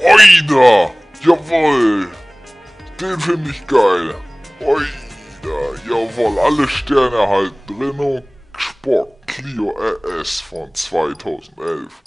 Oida! Jawoll! Den finde ich geil. Oida! Jawoll, alle Sterne erhalten. Renault Sport Clio RS von 2011.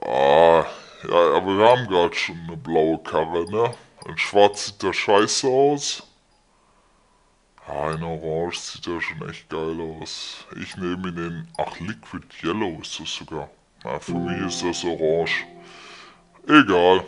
Ah, ja, aber wir haben gerade schon eine blaue Karre, ne? In schwarz sieht der scheiße aus. Ah, in orange sieht der schon echt geil aus. Ich nehme den, ach, Liquid Yellow ist das sogar. Na, für mich ist das orange. Egal.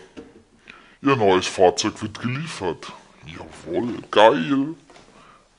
Ihr neues Fahrzeug wird geliefert. Jawohl, geil.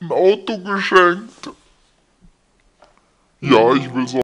Ein Auto geschenkt. Ja, ich will so